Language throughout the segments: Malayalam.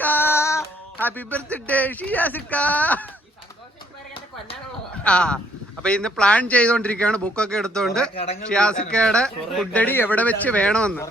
ഷിയാസിക്ക ഹാപ്പി ബർത്ത്ഡേ ഷിയാസിക്ക ആ അപ്പൊ ഇന്ന് പ്ലാൻ ചെയ്തോണ്ടിരിക്കുകയാണ് ബുക്കൊക്കെ എടുത്തോണ്ട്. ഷിയാസിക്കയുടെ ഫുഡടി എവിടെ വെച്ച് വേണമെന്ന്.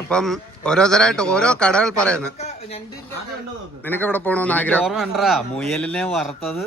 അപ്പം ഓരോരുത്തരായിട്ട് ഓരോ കടകൾ പറയുന്നു. നിനക്ക് എവിടെ പോകണമെന്ന് ആഗ്രഹം? മുയലിനെ വറുത്തത്.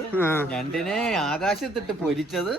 ഞണ്ടിനെ ആകാശത്തിട്ട് പൊരിച്ചത്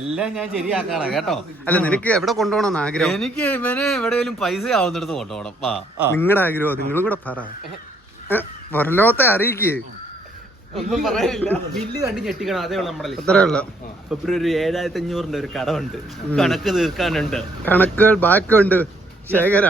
എല്ലാം ഞാൻ ശരിയാക്കാണ് കേട്ടോ? അല്ല നിനക്ക് എവിടെ കൊണ്ടുപോകണമെന്ന് ആഗ്രഹം? എനിക്ക് ഇവനെ എവിടെയെങ്കിലും പൈസ ആവുന്നിടത്ത് കൊണ്ടുപോകണം. നിങ്ങളുടെ ആഗ്രഹം? നിങ്ങളും കൂടെ പറ. പുറലോകത്തെ അറിയിക്കേ. ഒന്നും പറയാനില്ല. ബില്ല് കണ്ട് ഞെട്ടിക്കണം അതേ നമ്മുടെ അത്രേ ഉള്ളു. ഫെബ്രുവരി ഒരു ഏഴായിരത്തി അഞ്ഞൂറിന്റെ ഒരു കടമുണ്ട് കണക്ക് തീർക്കാനുണ്ട്. കണക്കുകൾ ബാക്കുണ്ട് ശേഖര.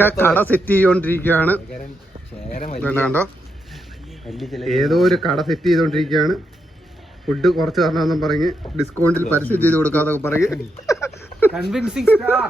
കട സെറ്റ് ചെയ്തോണ്ടിരിക്കുകയാണ്. കണ്ടോ ഏതോ ഒരു കട സെറ്റ് ചെയ്തോണ്ടിരിക്കുകയാണ്. ഫുഡ് കുറച്ച് തരണമെന്നും പറഞ്ഞ് ഡിസ്കൗണ്ടിൽ പരസ്യം ചെയ്ത് കൊടുക്കാന്നൊക്കെ പറഞ്ഞ്. കൺവിൻസിംഗ് സ്റ്റാർ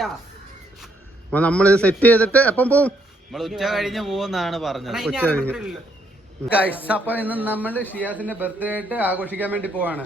യാ നമ്മൾ ഇത് സെറ്റ് ചെയ്തിട്ട് എപ്പം പോവും? നമ്മൾ ഉച്ച കഴിഞ്ഞ് പോകുന്നാണ് പറഞ്ഞത്. ഉച്ച കഴിഞ്ഞ്. അപ്പൊ ഇന്ന് നമ്മൾ ഷിയാസിന്റെ ബർത്ത്ഡേ ആയിട്ട് ആഘോഷിക്കാൻ വേണ്ടി പോവാണ്.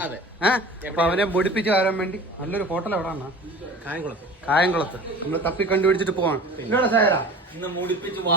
അപ്പൊ അവനെ മുടിപ്പിച്ച് വരാൻ വേണ്ടി നല്ലൊരു ഹോട്ടൽ എവിടെയാണ് കായംകുളത്ത്. കായംകുളത്ത്. നമ്മൾ തപ്പി കണ്ടുപിടിച്ചിട്ട് പോവാണ്.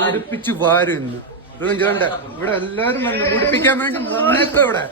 മുടിപ്പിച്ച് വാരും. ഇന്ന്. ഇവിടെ എല്ലാരും മുടിപ്പിക്കാൻ വേണ്ടി വന്നേക്കോ ഇവിടെ.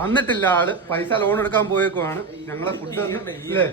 വന്നിട്ടില്ല ആൾ. പൈസ ലോൺ എടുക്കാൻ പോയേക്കുവാണ്. ഞങ്ങളെ ഫുഡ് ഇല്ലേ?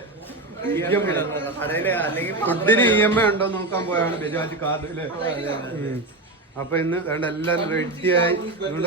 ഫുഡിന് ഇ എം ഐ. ഉണ്ടോ? നോക്കാൻ പോയാണ് ബജാജ് കാർഡ് അല്ലേ. അപ്പൊ ഇന്ന് വേണ്ട എല്ലാരും റെഡിയായി നിങ്ങൾ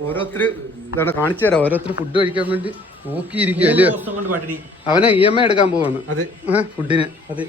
ഓരോരുത്തര് ഇതാണ് കാണിച്ചു തരാം. ഓരോരുത്തർ ഫുഡ് കഴിക്കാൻ വേണ്ടി നോക്കിയിരിക്കും അല്ലേ അവനെ ഇ എം ഐ എടുക്കാൻ പോവാണ്. അതെ. ഫുഡിന് അതെ.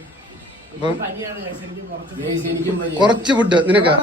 അപ്പം കുറച്ച് ഫുഡ് നിനക്ക്?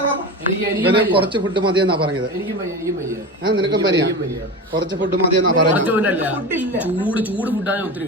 ഇവന് കുറച്ച് ഫുഡ് മതിയെന്നാ പറഞ്ഞത്. ആ നിനക്കും പനിയാ കുറച്ച് ഫുഡ് മതി മതിയെന്നാ പറഞ്ഞത്. ചൂട് ചൂട് ഫുഡാണ് ഒത്തിരി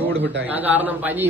ചൂട് ഫുഡായി. ആ കാരണം പനി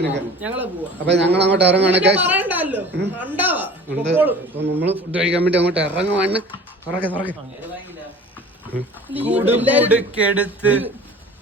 അപ്പൊ ഞങ്ങൾ അങ്ങോട്ട് ഇറങ്ങുവാണ് ഉണ്ട്. അപ്പൊ നമ്മൾ ഫുഡ് കഴിക്കാൻ വേണ്ടി അങ്ങോട്ട് ഇറങ്ങുവാണ്. പുറകെ പുറകെ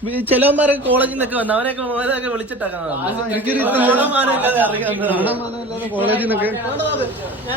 എടുത്ത് ചിലവന്മാരൊക്കെ കോളേജിൽ നിന്നൊക്കെ വന്നു അവരെയൊക്കെ അവരൊക്കെ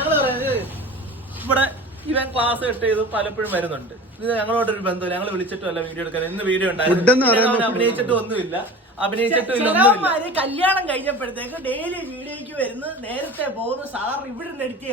പറയുന്നത് ഇവിടെ ഇവൻ ക്ലാസ് കട്ട് ചെയ്ത് പലപ്പോഴും വരുന്നുണ്ട് ഇത് ഞങ്ങളോടൊരു ബന്ധമില്ല ഞങ്ങൾ വിളിച്ചിട്ടും അല്ല വീഡിയോ എടുക്കാൻ എന്ന് വീഡിയോ ഉണ്ടായിരുന്നു അഭിനയിച്ചിട്ടും ഒന്നുമില്ല അഭിനയിച്ചിട്ടും ഒന്നുമില്ല. ചിലവന്മാര് കല്യാണം കഴിഞ്ഞപ്പോഴത്തേക്ക് ഡെയിലി വീഡിയോക്ക് വരുന്നു നേരത്തെ പോകുന്ന സാർ ഇവിടെ നിന്ന് എഡിറ്റ്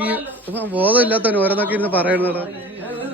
ഈ ബോധമില്ലാത്തവന് ഓരോന്നൊക്കെ ഇരുന്ന് പറയണതാ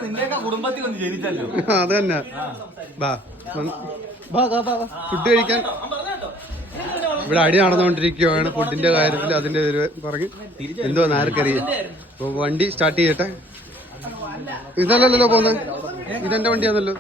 നിന്റെയൊക്കെ കുടുംബത്തിൽ ഒന്ന് ജനിച്ചല്ലോ. അത് തന്നെ. ഫുഡ് കഴിക്കാൻ. ഇവിടെ അടി നടന്നുകൊണ്ടിരിക്കുകയാണ് ഫുഡിന്റെ കാര്യത്തിൽ അതിന്റെ ഒരു പറഞ്ഞ്. എന്തോ ആർക്കറിയാം വണ്ടി സ്റ്റാർട്ട് ചെയ്യട്ടെ? ഇതല്ലല്ലോ പോന്നെ? ഇതെന്റെ വണ്ടിയാണല്ലോ.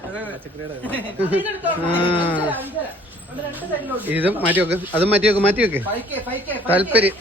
ഇത് മാറ്റി വെക്ക്. അതും മാറ്റി വെക്ക് മാറ്റി വെക്ക്. താല്പര്യം.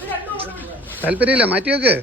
താല്പര്യമില്ല മാറ്റി വെക്ക്.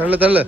തള്ളു തള്ളു.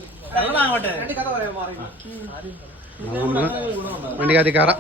വണ്ടി കാത്തി പോട്ടെ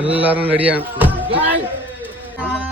എല്ലാരും റെഡിയാണ്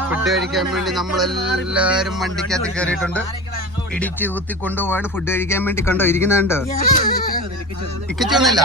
ഫുഡ് കഴിക്കാൻ വേണ്ടി നമ്മളെല്ലാരും വണ്ടിക്കകത്ത് കയറിയിട്ടുണ്ട്. ഇടിച്ച് കുത്തി കൊണ്ടുപോവാണ്. ഫുഡ് കഴിക്കാൻ വേണ്ടി കണ്ടോ? ഇരിക്കുന്നുണ്ടോ ഇക്കച്ചി വന്നില്ല.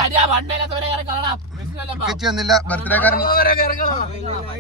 ഇക്കച്ചി വന്നില്ല. ബർത്ത്ഡേക്കാരൻ.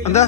എന്താ?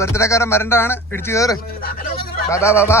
ബർത്ത്ഡേക്കാരൻ വരണ്ടാണ്. ഇടിച്ചു കയറ്. ബാബാ ബാബാ.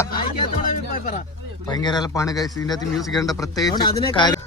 ഭയങ്കര ഗൈസ് ഇതിന്റെ അകത്ത് മ്യൂസിക് ഉണ്ട് പ്രത്യേകിച്ച് കാര്യം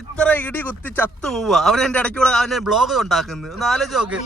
ഇത്ര ഇടി കുത്തി ചത്തു പോവുക അവൻ എന്റെ ഇടയ്ക്കൂടെ അവനെ ബ്ലോഗ് ഉണ്ടാക്കുന്നു ഒന്ന് ആലോചിച്ച് നോക്ക്.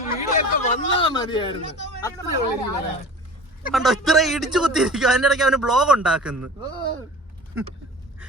കണ്ടോ ഇത്ര ഇടിച്ചു കുത്തിയിരിക്കും അതിന്റെ ഇടയ്ക്ക് അവന് ബ്ലോഗ് ഉണ്ടാക്കുന്നു.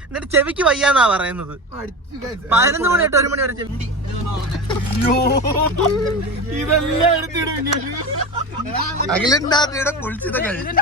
എന്നിട്ട് ചെവിക്ക് വയ്യാന്നാ പറയുന്നത്. പതിനൊന്ന് മണി തൊട്ട് ഒരു മണി വരെ ചെവി. ഇതെല്ലാം കുളിച്ചത് കഴിഞ്ഞു.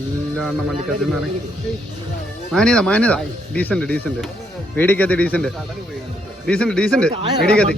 എല്ലാം വണ്ടിക്കകത്ത് ഇറങ്ങി. മാന്യത മാന്യത. ഡീസന്റ് ഡീസന്റ് വേടിക്കത്ത് ഡീസന്റ് ഡീസന്റ് ഡീസന്റ് വേടിക്കത്ത്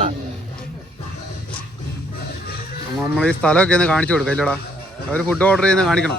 നമ്മൾ ഈ സ്ഥലമൊക്കെ ഒന്ന് കാണിച്ചു കൊടുക്കാം ഇല്ലടാ. അവർ ഫുഡ് ഓർഡർ ചെയ്യുന്ന കാണിക്കണം.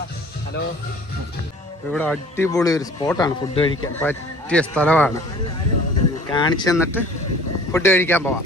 ഇവിടെ അടിപൊളി ഒരു സ്പോട്ടാണ് ഫുഡ് കഴിക്കാൻ. പറ്റിയ സ്ഥലമാണ്. കാണിച്ചു തന്നിട്ട് ഫുഡ് കഴിക്കാൻ പോവാം.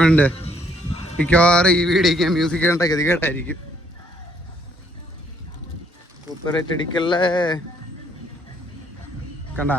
ഉണ്ട് മിക്കവാറും ഈ വീഡിയോക്ക് മ്യൂസിക് കണ്ട ഗതികേട്ടായിരിക്കും സൂപ്പറായിട്ട് അടിക്കല്ലേ? കണ്ട?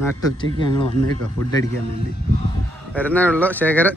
നാട്ടുച്ചയ്ക്ക് ഞങ്ങൾ വന്നേക്കാം ഫുഡ് അടിക്കാൻ വേണ്ടി. വരുന്നേ ഉള്ളൂ. ശേഖരൻ.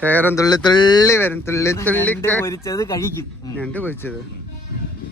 ശേഖരൻ തുള്ളി തുള്ളി വരും. തുള്ളി തുള്ളി പൊരിച്ചത് കഴിക്കും. ഞണ്ട് പൊരിച്ചത്.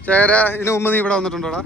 ശേഖര ഇതിനു മുമ്പ് നീ ഇവിടെ വന്നിട്ടുണ്ടോടാ?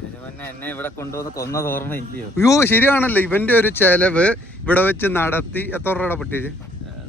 എന്നെ ഇവിടെ കൊണ്ടുവന്ന് കൊന്നത് ഓർമ്മ ഇല്ലയോ അയ്യോ ശരിയാണല്ലോ. ഇവന്റെ ഒരു ചെലവ് ഇവിടെ വെച്ച് നടത്തി. എത്ര രൂപയുടെ പൊട്ടിച്ച്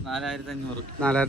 നാലായിരത്തി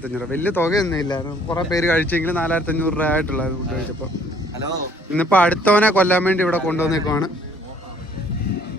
അഞ്ഞൂറ് വലിയ തുകയൊന്നും ഇല്ലായിരുന്നു കുറെ പേര് കഴിച്ചെങ്കിലും നാലായിരത്തി അഞ്ഞൂറ് രൂപ ആയിട്ടുള്ളായിരുന്നു ഫുഡ് കഴിച്ചപ്പോ ഹലോ? ഇന്നിപ്പോ അടുത്തവനെ കൊല്ലാൻ വേണ്ടി ഇവിടെ കൊണ്ടുവന്നേക്കുവാണ്.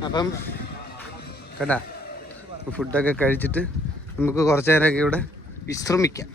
അപ്പം കേട്ടാ ഫുഡൊക്കെ കഴിച്ചിട്ട് നമുക്ക് കുറച്ചു നേരമൊക്കെ ഇവിടെ വിശ്രമിക്കാം.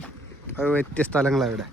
അത് പറ്റിയ സ്ഥലങ്ങളാണ് ഇവിടെ.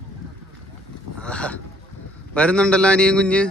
വരുന്നുണ്ടല്ലോ അനിയൻ കുഞ്ഞ്.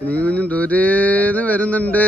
അനിയൻ കുഞ്ഞ് ദൂരേന്ന് വരുന്നുണ്ട്.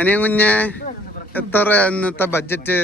അനിയൻ കുഞ്ഞെ എത്ര ഇന്നത്തെ ബഡ്ജറ്റ്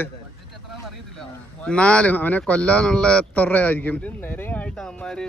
എന്നാലും അവനെ കൊല്ലാനുള്ള എത്ര രൂപയായിരിക്കും? നിരയായിട്ട് അമ്മമാര്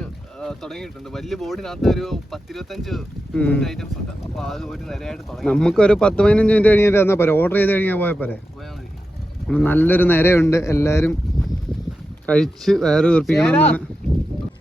തുടങ്ങിയിട്ടുണ്ട്. വലിയ ബോർഡിനകത്ത് ഒരു പത്തിരുപത്തഞ്ച്. ഐറ്റംസ് ഉണ്ട്. അപ്പൊ അത് ഒരു നിരയായിട്ട് തുടങ്ങി. നമുക്കൊരു പത്ത് പതിനഞ്ച് മിനിറ്റ് കഴിഞ്ഞിട്ട് തന്നാ പോരെ? ഓർഡർ ചെയ്ത് കഴിഞ്ഞാൽ പോയാൽ പോരെ? നല്ലൊരു നിരയുണ്ട്. എല്ലാരും കഴിച്ച് വയറ് വീർപ്പിക്കണമെന്നാണ്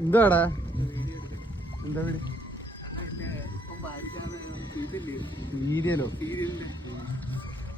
എന്താടാ? എന്താ വീട് സീരിയലോ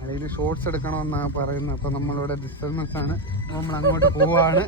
അതിന് ഷോർട്സ് എടുക്കണമെന്നാണ് പറയുന്നത്. അപ്പൊ നമ്മളിവിടെ ഡിസ്റ്റർബൻസ് ആണ്. നമ്മൾ അങ്ങോട്ട് പോവാണ്.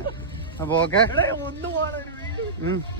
അപ്പൊ ഓക്കെ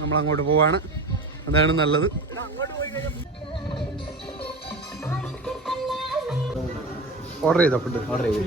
നമ്മൾ അങ്ങോട്ട് പോവാണ്. അതാണ് നല്ലത്. ഓർഡർ ചെയ്തോ ഫുഡ് ഓർഡർ ചെയ്തു.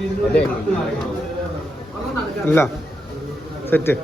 അല്ല സെറ്റ്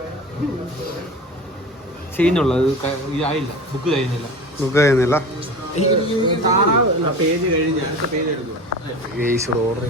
ചെയ്യുന്നുള്ളത് ആയില്ല ബുക്ക് കഴിയുന്നില്ല ബുക്ക് ചെയ്യുന്നില്ല പേജ് കഴിഞ്ഞ് പേജ് എടുക്കുക ഓർഡർ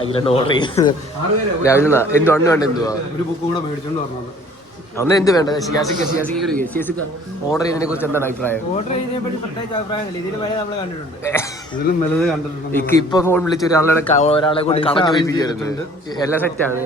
അതിലാണ് ഓർഡർ ചെയ്തത് രാവിലെ എന്തു അണ്ണു വേണ്ട എന്തുവാ ഒരു ബുക്ക് കൂടെ മേടിച്ചോണ്ട് പറഞ്ഞത് അന്ന് എന്ത് വേണ്ട സിയാസിക്ക സിയാസിക്ക സിയാസിക്ക ഓർഡർ ചെയ്തതിനെ കുറിച്ച് എന്താണ് അഭിപ്രായം ഓർഡർ ചെയ്തതിനെ പറ്റി പ്രത്യേകിച്ച് അഭിപ്രായമില്ല നമ്മൾ കണ്ടിട്ടുണ്ട് ഇതിലും വലുത് കണ്ടിട്ടുണ്ട് എനിക്ക് ഇപ്പൊ ഫോൺ വിളിച്ച് ഒരാളുടെ ക- ഒരാളെ കൊണ്ട് കണക്ക് വയ്പ്പിക്കരുത് എല്ലാം സെറ്റാണ്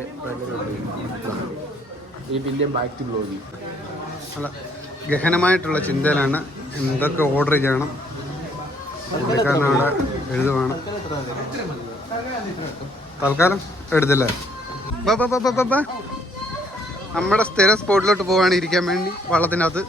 ഈ പിന്നെ ബാക്ക് ടു ബ്ലോഗിങ് ഗഹനമായിട്ടുള്ള ചിന്തയിലാണ് എന്തൊക്കെ ഓർഡർ ചെയ്യണം. പുള്ളിക്കാരൻ അവിടെ എഴുതുവാണ്. തൽക്കാലം എടുത്തില്ലേ. നമ്മുടെ സ്ഥിര സ്പോട്ടിലോട്ട് പോവാണ് ഇരിക്കാൻ വേണ്ടി വള്ളത്തിനകത്ത്.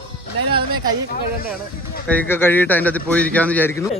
കൈയൊക്കെ കഴുകിയിട്ട് അതിന്റെ അകത്ത് പോയി ഇരിക്കാന്ന് വിചാരിക്കുന്നു.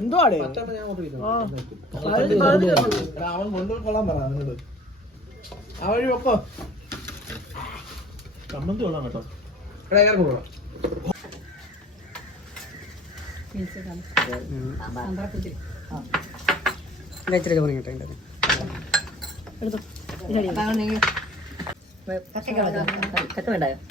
ആ വഴി വെക്കോ കമ്മന്തി കൊള്ളാം കേട്ടോ.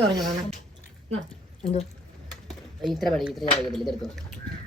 പറഞ്ഞോ എന്തോ ഇത്ര പണി ഇത്ര ഞാൻ ഇതെടുക്കും ഇതെടുത്തോ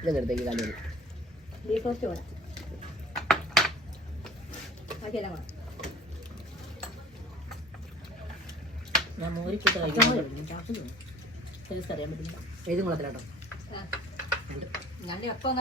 ഇതെടുത്തേക്ക് കാലി ഞാൻ മോരിക്കിട്ട് കഴിക്കാൻ ടേസ്റ്റ് അറിയാൻ പറ്റില്ല. ഏത് കുളത്തിലാട്ടോ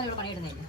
ഇവിടെ പണിയിടുന്നില്ല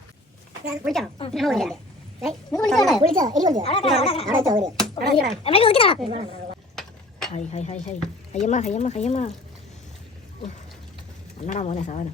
എന്നടാ മോനെ സാധനം.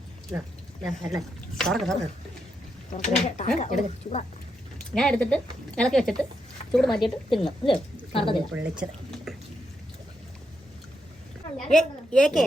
ഞാൻ എടുത്തിട്ട് ഇളക്കി വെച്ചിട്ട് ചൂട് മാറ്റിയിട്ട് തിന്നു. ഇല്ലേ? പൊള്ളിച്ചത്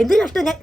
എന്തൊരു കഷ്ടം ഞാൻ?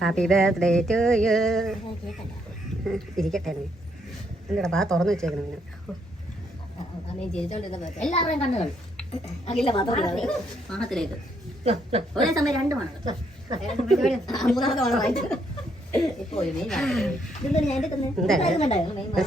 ഹാപ്പി ബർത്ത്ഡേ ടു യു ഇരിക്കട്ടെ എന്താ ബാ തുറന്നു വെച്ചേക്കണം എല്ലാവരുടെയും കണ്ണുകൾ. അഖില മണത്തിലേക്ക് ഒരേ സമയം രണ്ട് മണം മൂന്നാമത്തെ മണമായി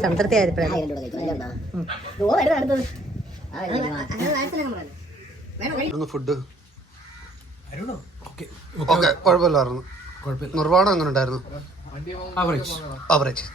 സംതൃപ്തി ഫുഡ് ഓക്കെ കുഴപ്പമില്ലായിരുന്നു നിർവാണം എങ്ങനെ ഉണ്ടായിരുന്നു? ആവറേജ്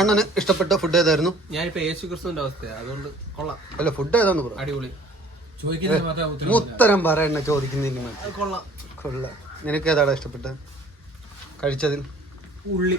അണ്ണന് ഇഷ്ടപ്പെട്ട ഫുഡ് ഏതായിരുന്നു? ഞാനിപ്പോ യേശു ക്രിസ്തുവിന്റെ അവസ്ഥയാണ് അതുകൊണ്ട് കൊള്ളാം. അല്ല ഫുഡ് ഏതാന്ന് പറ. അടിപൊളി. ഉത്തരം പറയണ ചോദിക്കുന്നതിന് കൊള്ളാം കൊള്ളാം. കൊള്ള. നിനക്ക് ഏതാടാ ഇഷ്ടപ്പെട്ടത്? കഴിച്ചതിൽ? ഉള്ളി.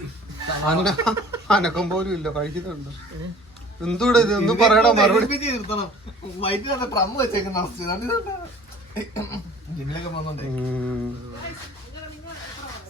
അന- അനക്കം പോലും ഇല്ല കഴിക്കുന്നുണ്ട് എന്തുകൂടെ ഇത്? ഒന്നും പറയടാ മറുപടി.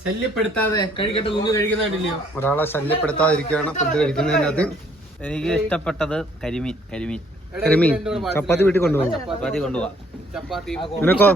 ശല്യപ്പെടുത്താതെ കഴിക്കട്ടെ കുഞ്ഞു കഴിക്കുന്നുണ്ടല്ലോ ഒരാളെ ശല്യപ്പെടുത്താതിരിക്കുകയാണ് ഫുഡ് കഴിക്കുന്നതിനകത്ത്. എനിക്ക് ഇഷ്ടപ്പെട്ടത് കരിമീൻ കരിമീൻ. കരിമീൻ ചപ്പാത്തി വീട്ടിൽ കൊണ്ടുപോകും ചപ്പാത്തി കൊണ്ടുപോകാം ചപ്പാത്തി നിനക്കോ?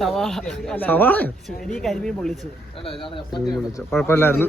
സവാള. സവാളയോ? കുഴപ്പമില്ലായിരുന്നു.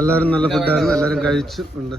എല്ലാവരും നല്ല ഫുഡായിരുന്നു. എല്ലാവരും കഴിച്ചു. ഉണ്ട്.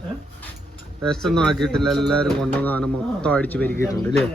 വേസ്റ്റൊന്നും ആക്കിയിട്ടില്ല. എല്ലാവരും കൊണ്ടുവന്നാണ് മൊത്തം അടിച്ചു പെരുക്കിയിട്ടുണ്ട് അല്ലേ?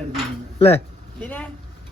അല്ലേ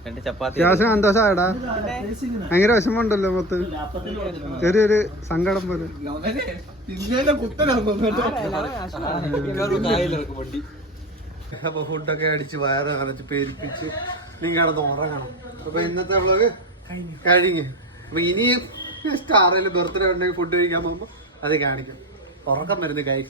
രണ്ട് ചപ്പാത്തി. അത്യാവശ്യം സന്തോഷമായടാ ഭയങ്കര വിഷമമുണ്ടല്ലോ മൊത്തം ചെറിയൊരു സങ്കടം പോലെ. അപ്പൊ ഫുഡൊക്കെ അടിച്ച് വയറ് നിറച്ച് പേരിപ്പിച്ച് നീ കിടന്ന് ഉറങ്ങണം. അപ്പൊ ഇന്നത്തെ വ്ളോഗ് കഴിഞ്ഞ്. അപ്പൊ ഇനി നെക്സ്റ്റ് ആരെങ്കിലും ബർത്ത്ഡേ ഉണ്ടെങ്കിൽ ഫുഡ് കഴിക്കാൻ പോകുമ്പോൾ അത് കാണിക്കും. ഉറക്കം വരുന്നു കൈ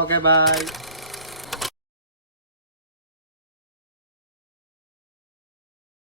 ഓക്കെ ബൈ